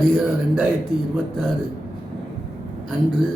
வருகிற ரெண்டாயிரத்தி இருபத்தாறு அன்று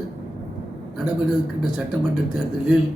நடைபெற சட்டமன்ற தேர்தலில்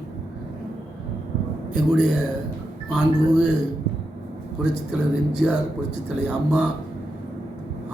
எங்களுடைய மாண்புமிகு புரட்சித் தலைவர் எம்ஜிஆர் புரட்சித் தலைவர் அம்மா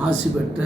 ஆசி பெற்ற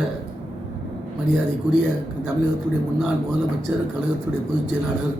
மரியாதைக்குரிய தமிழகத்துடைய முன்னாள் முதலமைச்சர் கழகத்துடைய பொதுச் செயலாளர்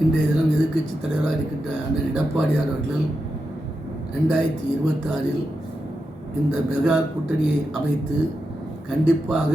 இன்றைய தினம் எதிர்க்கட்சி தலைவராக இருக்கின்ற அண்ணன் எடப்பாடியார் அவர்கள் ரெண்டாயிரத்தி இருபத்தாறில் இந்த மெகா கூட்டணியை அமைத்து கண்டிப்பாக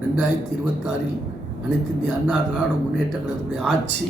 ரெண்டாயிரத்தி இருபத்தாறில் அனைத்து இந்திய அண்ணா திராவிட முன்னேற்ற கழகத்துடைய ஆட்சி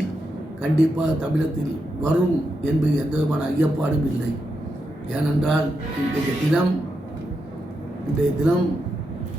கண்டிப்பாக தமிழகத்தில் வரும் என்பது எந்த விதமான ஐயப்பாடும் இல்லை. ஏனென்றால் இன்றைய தினம் இன்றைய தினம்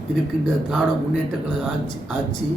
இருக்கின்ற திராவிட முன்னேற்ற கழக ஆட்சி ஆட்சி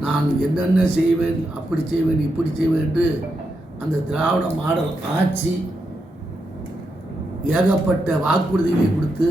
நான் என்னென்ன செய்வேன் அப்படி செய்வேன் இப்படி செய்வேன் என்று அந்த திராவிட மாடல் ஆட்சி ஏகப்பட்ட வாக்குறுதிகளை கொடுத்து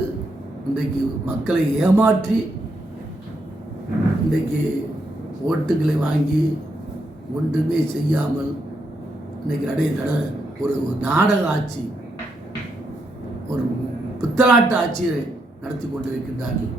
இன்றைக்கு மக்களை ஏமாற்றி இன்றைக்கு ஓட்டுகளை வாங்கி ஒன்றுமே செய்யாமல் இன்றைக்கி நடை நட ஒரு ஒரு நாடக ஆட்சி ஒரு பித்தலாட்டு ஆட்சியை நடத்தி கொண்டு இருக்கின்றார்கள்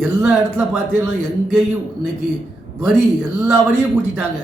எல்லா இடத்துல பார்த்தீங்கன்னா எங்கேயும் இன்னைக்கு வரி எல்லா வரியும் கூட்டிட்டாங்க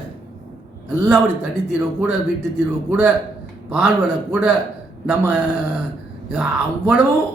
எல்லா வரி தண்ணி தீர்வு கூட வீட்டு தீர்வு கூட பால் கூட நம்ம அவ்வளவும்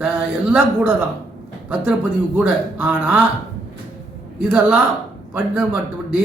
த எல்லாம் கூட தான் பத்திரப்பதிவு கூட. ஆனால் இதெல்லாம் பண்ண மட்டுமண்டி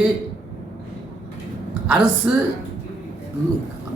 அரசு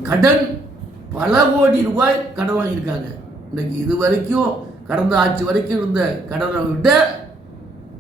கடன் பல கோடி ரூபாய் கடன் வாங்கியிருக்காங்க. இன்றைக்கி இது வரைக்கும் கடந்த ஆட்சி வரைக்கும் இருந்த கடனை விட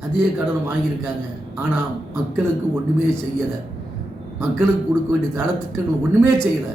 அதே கடனை வாங்கியிருக்காங்க. ஆனால் மக்களுக்கு ஒன்றுமே செய்யலை. மக்களுக்கு கொடுக்க வேண்டிய நலத்திட்டங்கள் ஒன்றுமே செய்யலை.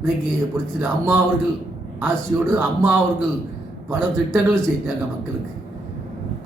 இன்றைக்கி பிடிச்சது அம்மா அவர்கள் ஆசையோடு அம்மா அவர்கள் பல திட்டங்களும் செஞ்சாங்க மக்களுக்கு.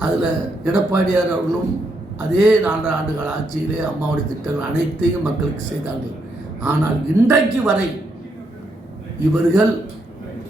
அதில் எடப்பாடியார் அவர்களும் அதே நான்கு ஆண்டுகள் ஆட்சியிலே அம்மாவுடைய திட்டங்கள் அனைத்தையும் மக்களுக்கு செய்தார்கள். ஆனால் இன்றைக்கு வரை இவர்கள்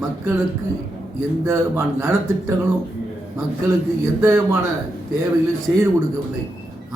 மக்களுக்கு எந்த விதமான நலத்திட்டங்களும் மக்களுக்கு எந்த விதமான தேவைகளையும் செய்து கொடுக்கவில்லை.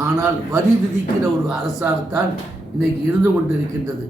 ஆனால் வரி விதிக்கிற ஒரு அரசாகத்தான் இன்னைக்கு இருந்து கொண்டிருக்கின்றது.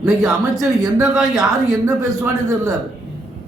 இன்னைக்கு அமைச்சர் என்னதான் யார் என்ன பேசுவான்னு தெரியல.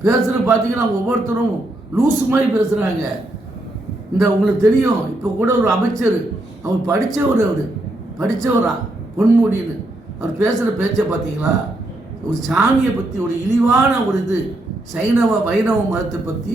பேசுகிற பார்த்தீங்கன்னா ஒவ்வொருத்தரும் லூசு மாதிரி பேசுகிறாங்க இந்த உங்களுக்கு தெரியும் இப்போ கூட ஒரு அமைச்சர் அவர் படித்தவர் அவர் படித்தவரா பொன்முடின்னு. அவர் பேசுகிற பேச்சை பார்த்தீங்களா ஒரு சாமியை பற்றி ஒரு இழிவான ஒரு இது சைனவ வைணவ மதத்தை பற்றி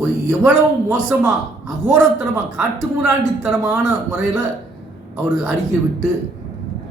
ஒரு எவ்வளவு மோசமாக அகோரத்தனமாக காட்டுமுராண்டித்தனமான முறையில் அவர் அறிக்கை விட்டு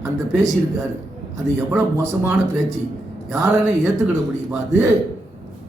அந்த பேசியிருக்காரு. அது எவ்வளோ மோசமான பேச்சு. யாராலையும் ஏற்றுக்கிட முடியுமா அது?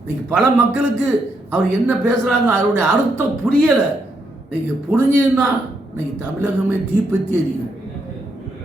இன்னைக்கு பல மக்களுக்கு அவர் என்ன பேசுகிறாங்க அதனுடைய அர்த்தம் புரியலை. இன்னைக்கு புரிஞ்சுன்னா இன்னைக்கு தமிழகமே தீப்பத்தி எரியும்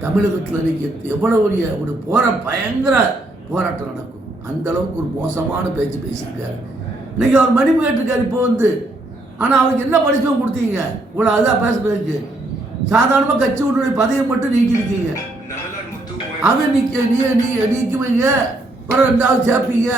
தமிழகத்தில் இன்னைக்கு எவ்வளோ பெரிய ஒரு போற பயங்கர போராட்டம் நடக்கும். அந்த அளவுக்கு ஒரு மோசமான பேச்சு பேசியிருக்காரு. இன்னைக்கு அவர் மன்னிப்பு கேட்டிருக்காரு இப்போ வந்து. ஆனால் அவருக்கு என்ன பனிஷ்மெண்ட் கொடுத்தீங்க? இவ்வளோ அதான் பேசுறதுக்கு. சாதாரணமாக கட்சி உடைய பதவியை மட்டும் நீக்கியிருக்கீங்க அதை நீக்க நீ நீ நீக்குவீங்க. அப்புறம் ரெண்டாவது சேர்ப்பீங்க.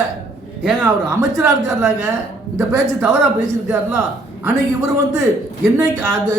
ஏங்க அவர் அமைச்சராக இருக்காருலாங்க. இந்த பேச்சு தவறாக பேசியிருக்காருல. அன்னைக்கு இவர் வந்து என்னைக்கு அந்த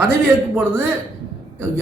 பதவி ஏற்கும் பொழுது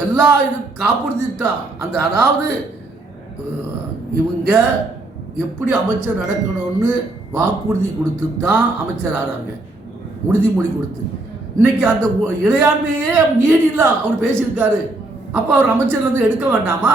எல்லா இது காப்புறுதி திட்டம் அந்த அதாவது இவங்க எப்படி அமைச்சர் நடக்கணும்னு வாக்குறுதி கொடுத்து தான் அமைச்சர் ஆகிறாங்க உறுதிமொழி கொடுத்து. இன்னைக்கு அந்த இறையாண்மையே மீறிலாம் அவர் பேசியிருக்காரு. அப்போ அவர் அமைச்சர்லேருந்து எடுக்க வேண்டாமா?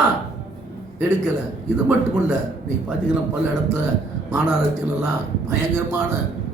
எடுக்கலை. இது மட்டும் இல்லை நீங்கள் பார்த்தீங்கன்னா பல இடத்துல மாநகராட்சியிலலாம் பயங்கரமான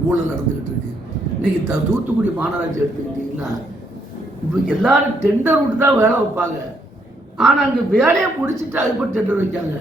ஊழல் நடந்துக்கிட்டு இருக்கு. இன்னைக்கு த தூத்துக்குடி மாநகராட்சி எடுத்துக்கிட்டிங்கன்னா இப்போ எல்லாரும் டெண்டர் விட்டு தான் வேலை வைப்பாங்க. ஆனால் அங்கே வேலையை முடிச்சுட்டு அதுக்கு டெண்டர் வைக்காங்க.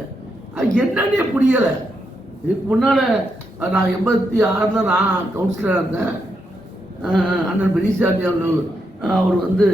அது என்னன்னே புரியலை. இதுக்கு முன்னால் நான் எண்பத்தி ஆறில் நான் கவுன்சிலராக இருந்தேன். அண்ணன் பெரியசாமி அவர்கள் அவர் வந்து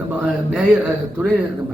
நம்ம மேயர் துணை நம்ம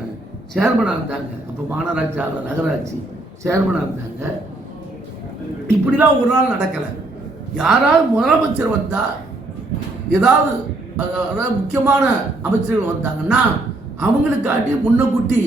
சேர்மனாக இருந்தாங்க. அப்போ மாநகராட்சி ஆகல நகராட்சி சேர்மனாக இருந்தாங்க. இப்படிலாம் ஒரு நாள் நடக்கலை. யாராவது முதலமைச்சர் வந்தால் ஏதாவது அதாவது முக்கியமான அமைச்சர்கள் வந்தாங்கன்னா அவங்களுக்காட்டி முன்னக்கூட்டி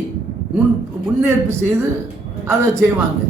முன் முன்னேற்பு செய்து அதை செய்வாங்க.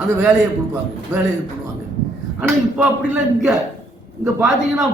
அந்த வேலையை கொடுப்பாங்க. வேலையை பண்ணுவாங்க. ஆனால் இப்போ அப்படிலாம் இங்கே இங்கே பார்த்தீங்கன்னா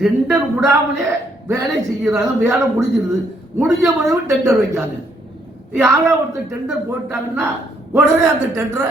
டெண்டர் விடாமலே வேலை செய்கிறாங்க வேலை முடிஞ்சிருது. முடிஞ்ச பிறகு டெண்டர் வைக்காங்க யாரோ ஒருத்தர் டெண்டர் போட்டாங்கன்னா உடனே அந்த டெண்டரை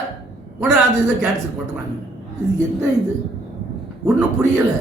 உடனே அந்த இதை கேன்சல் பண்ணுறாங்க. இது என்ன இது? ஒன்றும் புரியலை.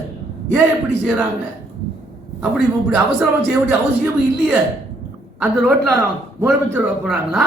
ஏன் இப்படி செய்கிறாங்க அப்படி இப்படி அவசரமாக செய்ய வேண்டிய அவசியமும் இல்லையே. அந்த ரோட்டில் முதலமைச்சர் போகிறாங்களா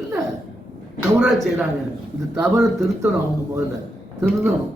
இல்லை. தவறாக செய்கிறாங்க இந்த தவறை திருத்தணும் அவங்க முதல்ல. திருத்தணும்.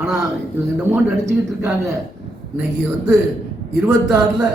ஆனால் இவங்க என்னமோ நினச்சிக்கிட்டு இருக்காங்க. இன்னைக்கு வந்து இருபத்தாறில்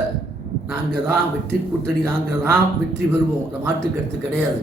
நாங்கள் தான் வெற்றி கூட்டணி நாங்கள் தான் வெற்றி பெறுவோம். இந்த மாற்று கருத்து கிடையாது.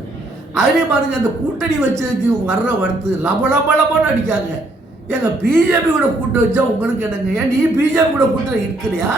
அதே பாருங்கள் அந்த கூட்டணி வச்சதுக்கு வர்ற வர்த்து லப லப லபன்னு அடிக்காங்க. ஏங்க பிஜேபி கூட கூட்டம் வச்சா உங்களுக்கு என்னங்க? ஏன் நீ பிஜேபி கூட கூட்டம் இருக்கலையா?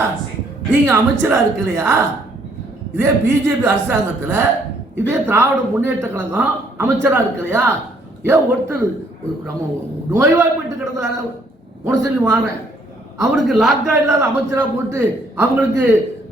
நீங்கள் அமைச்சராக இருக்கலையா? இதே பிஜேபி அரசாங்கத்தில் இதே திராவிட முன்னேற்ற கழகம் அமைச்சராக இருக்கலையா? ஏன் ஒருத்தர் ஒரு நம்ம நோய்வாய்ப்பட்டு கிடந்தாங்க முனசொல்லி மாறேன். அவருக்கு லாக்கா இல்லாத அமைச்சராக போட்டு அவங்களுக்கு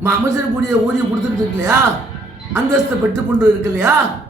அமைச்சருக்குரிய ஊதியம் கொடுத்துட்டு இருக்கலையா? இல்லையா அந்தஸ்தை பெற்றுக்கொண்டு இருக்கு இல்லையா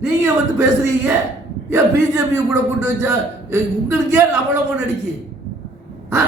நீங்கள் வந்து பேசுறீங்க. ஏன் பிஜேபி கூட கொண்டு வச்சா உங்களுக்கே லபலபம் நடிக்கு ஆ?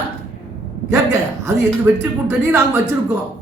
கேட்க அது எங்கள் வெற்றி கூட்டணி நாங்கள் வச்சுருக்கோம்.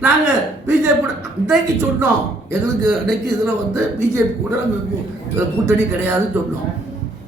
நாங்கள் பிஜேபி கூட அன்றைக்கு சொன்னோம். எங்களுக்கு அன்னைக்கு இதில் வந்து பிஜேபி கூட நாங்கள் கூட்டணி கிடையாதுன்னு சொன்னோம்.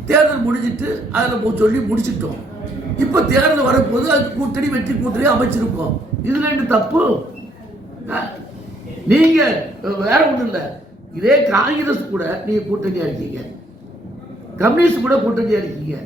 தேர்தல் முடிஞ்சிட்டு அதில் சொல்லி முடிச்சிட்டோம். இப்போ தேர்தல் வரப்போது அது கூட்டணி வெற்றி கூட்டணி அமைச்சிருக்கோம். இதில் என்ன தப்பு. ஆ? நீங்க வேற ஒன்றும் இல்லை. இதே காங்கிரஸ் கூட நீங்க கூட்டணியா இருக்கீங்க. கம்யூனிஸ்ட் கூட கூட்டணியா இருக்கீங்க.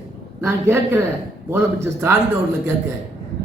நான் கேட்கிறேன் முதலமைச்சர் ஸ்டாலின் அவர்களை கேட்க.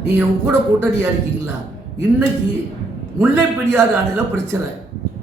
நீங்க உங்க கூட கூட்டணியா இருக்கீங்களா? இன்னைக்கு முல்லை பெரியாறு அணையில பிரச்சனை.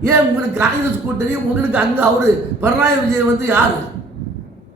ஏன் உங்களுக்கு காங்கிரஸ் கூட்டணி உங்களுக்கு அங்கே அவரு பினராயி விஜயன் வந்து யார்?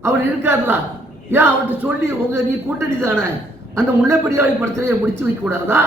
அவர் இருக்காருலாம் ஏன் அவர்கிட்ட சொல்லி உங்க நீ கூட்டணி தானே? அந்த முல்லை பெரியாறு பிரச்சனையை முடிச்சு வைக்க கூடாதா?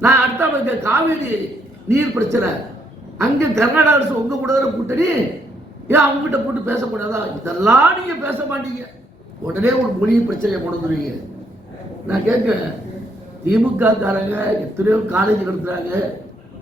நான் அடுத்த இங்க காவேரி நீர் பிரச்சனை. அங்கே கர்நாடக அரசு உங்க கூட தானே கூட்டணி? ஏன் அவங்ககிட்ட போட்டு பேசக்கூடாதா? இதெல்லாம் நீங்க பேச மாட்டீங்க. உடனே ஒரு மொழி பிரச்சனையை கொண்டு வந்துடுவீங்க நான் கேட்கிறேன் திமுக காரங்க எத்தனையோ காலேஜ் நடத்துறாங்க.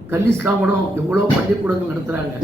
கல்வி ஸ்தாபனம் எவ்வளோ பள்ளிக்கூடங்கள் நடத்துறாங்க.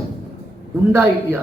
உண்டா இல்லையா?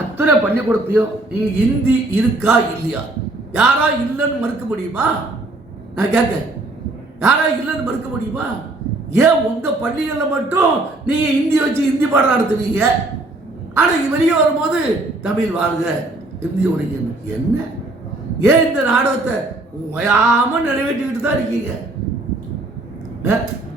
அத்தனை பள்ளிக்கூடத்தையும் நீங்க இந்தி இருக்கா இல்லையா? யாரா இல்லைன்னு மறுக்க முடியுமா? நான் கேட்க யாரா இல்லைன்னு மறுக்க முடியுமா? ஏன் உங்க பள்ளிகளில் மட்டும் நீங்க இந்தி வச்சு இந்தி பாடம் நடத்துவீங்க? ஆனா வெளியே வரும்போது தமிழ் வாழ்க இந்திய உடைய என்ன? ஏன் இந்த நாடகத்தை ஓயாம நிறைவேற்றிக்கிட்டு தான் இருக்கீங்க?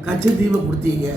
கச்சத்தீவை கொடுத்தீங்க.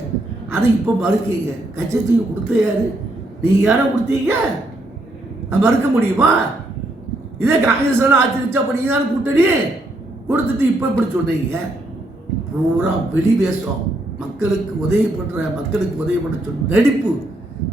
அதை இப்போ மறுக்கீங்க. கச்சத்தீவு கொடுத்த யாரு? நீங்க யாரை கொடுத்தீங்க? மறுக்க முடியுமா? இதே காங்கிரஸ் எல்லாம் ஆச்சரிச்சா அப்போ நீங்கள் தானே கூட்டணி? கொடுத்துட்டு இப்போ இப்படி சொல்கிறீங்க பூரா வெளி வேஷம். மக்களுக்கு உதவி பண்ணுற மக்களுக்கு உதவி பண்ணுற சொல் நடிப்பு.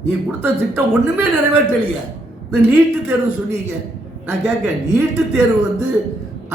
நீ கொடுத்த திட்டம் ஒன்றுமே நிறைவேற்றலையே. இந்த நீட்டு தேர்வு சொன்னீங்க. நான் கேட்க நீட்டு தேர்வு வந்து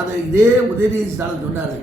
அதை இதே உதயநிதி ஸ்டாலின் சொன்னார்.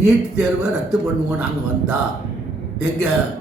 நீட் தேர்வை ரத்து பண்ணுவோம் நாங்கள் வந்தால் எங்கள்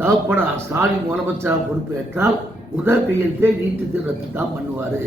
தகப்பட ஸ்டாலின் முதலமைச்சராக பொறுப்பேற்றால் முதல் கையெழுத்தே நீட்டு தேர்வு ரத்து தான் பண்ணுவார்.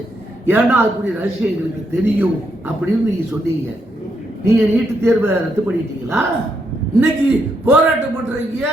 ஏன்னா அதுக்குரிய ரகசியம் எங்களுக்கு தெரியும் அப்படின்னு நீங்கள் சொன்னீங்க. நீங்கள் நீட்டு தேர்வை ரத்து பண்ணிட்டீங்களா? இன்னைக்கு போராட்டம் பண்ணுறீங்க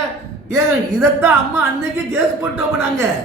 ஏன் இதைத்தான் அம்மா அன்னைக்கு கேஸ் போட்டோம் நாங்கள்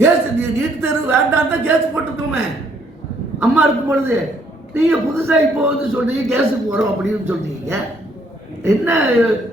கேஸ் நீட்டு தேர்வு வேண்டாம் தான் கேஸ் போட்டுக்கோமே அம்மா இருக்கும் பொழுது நீங்கள் புதுசாக இப்போ வந்து சொல்கிறீங்க கேஸுக்கு போகிறோம் அப்படின்னு சொல்கிறீங்க என்ன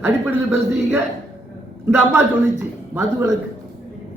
அடிப்படையில் பேசுறீங்க? இந்த அம்மா சொல்லிச்சு மது விளக்கு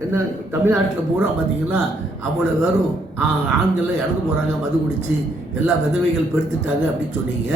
என்ன தமிழ்நாட்டில் பூரா பார்த்தீங்கன்னா அவ்வளோ பேரும் ஆ- இறந்து போகிறாங்க மது குடிச்சு எல்லா விதவைகள் பெருத்துட்டாங்க அப்படின்னு சொன்னீங்க.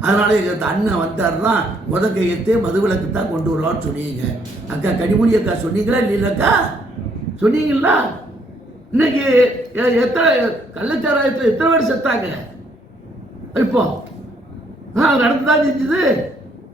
அதனால் எங்கள் அண்ணன் வந்தார்னா முத கையத்தே மது விலக்கு தான் கொண்டு வருவான்னு சொன்னீங்க. அக்கா கனிமொழி அக்கா சொன்னீங்களா இல்லைல்லக்கா சொன்னீங்களா? இன்னைக்கு எத்தனை கள்ளச்சாராயத்தில் எத்தனை பேர் செத்தாங்க? இப்போ ஆ நடந்துதான் செஞ்சுது.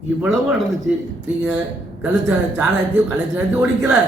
இவ்வளவும் நடந்துச்சு. நீங்கள் கள்ளச்சார சாராயத்தையும் கள்ளச்சாராயத்தையும் ஒழிக்கலை.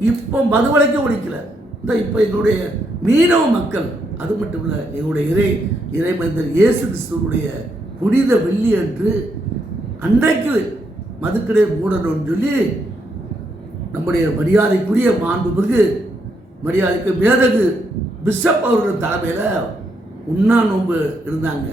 இப்போ மதுவலைக்கும் ஒழிக்கல. இந்த இப்போ எங்களுடைய மீனவ மக்கள் அது மட்டும் இல்லை எங்களுடைய இறை இறை இறைமந்தர் இயேசு கிறிஸ்துவனுடைய புனித வெள்ளி அன்று அன்றைக்கு மதுக்கடை மூடணும்னு சொல்லி நம்முடைய மரியாதைக்குரிய மாண்புமிகு மரியாதைக்கு மேதகு பிஷப் அவர்கள் தலைமையில் உண்ணா நோன்பு இருந்தாங்க.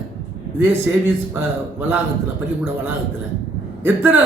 இதே சேவிஸ் ப- வளாகத்தில் பள்ளிக்கூட வளாகத்தில். எத்தனை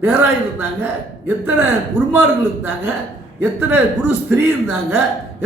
பேராயிருந்தாங்க எத்தனை குருமார்கள் இருந்தாங்க எத்தனை குரு ஸ்திரீ இருந்தாங்க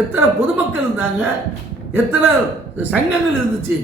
எத்தனை பொதுமக்கள் இருந்தாங்க எத்தனை சங்கங்கள் இருந்துச்சு.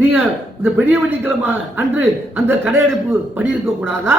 நீங்கள் இந்த பெரிய வெள்ளிக்கிழமை அன்று அந்த கடையடைப்பு பண்ணியிருக்க கூடாதா?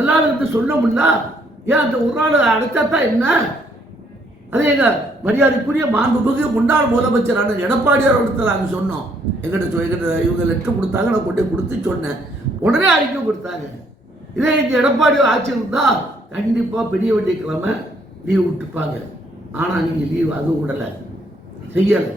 எல்லாரும் இருந்து சொல்ல ஏன் அந்த ஒரு நாள் அடைச்சா தான் என்ன? அதே எங்கள் மரியாதைக்குரிய மாண்புமிகு முன்னாள் முதலமைச்சரான எடப்பாடியார் இடத்துல நாங்கள் சொன்னோம். எங்கிட்ட எங்கிட்ட இவங்க லெட்டர் கொடுத்தாங்க நான் கொண்டு கொடுத்து சொன்னேன். உடனே அறிக்கை கொடுத்தாங்க. இதே இந்த எடப்பாடி ஆட்சி இருந்தால் கண்டிப்பாக பெரிய வெள்ளிக்கிழமை லீவ் விட்டுப்பாங்க. ஆனால் நீங்கள் லீவ் அதுவும் விடலை. செய்யலை.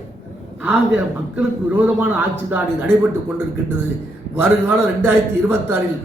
ஆக மக்களுக்கு விரோதமான ஆட்சி தான் நடைபெற்று கொண்டிருக்கின்றது. வருங்காலம் ரெண்டாயிரத்தி இருபத்தாறில்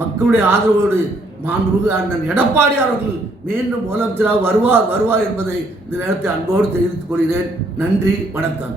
மக்களுடைய ஆதரவோடு மாண்புமிகு அண்ணன் எடப்பாடி அவர்கள் மீண்டும் முதலமைச்சராக வருவார் வருவார் என்பதை இந்த நேரத்தை அன்போடு தெரிவித்துக் கொள்கிறேன். நன்றி வணக்கம்.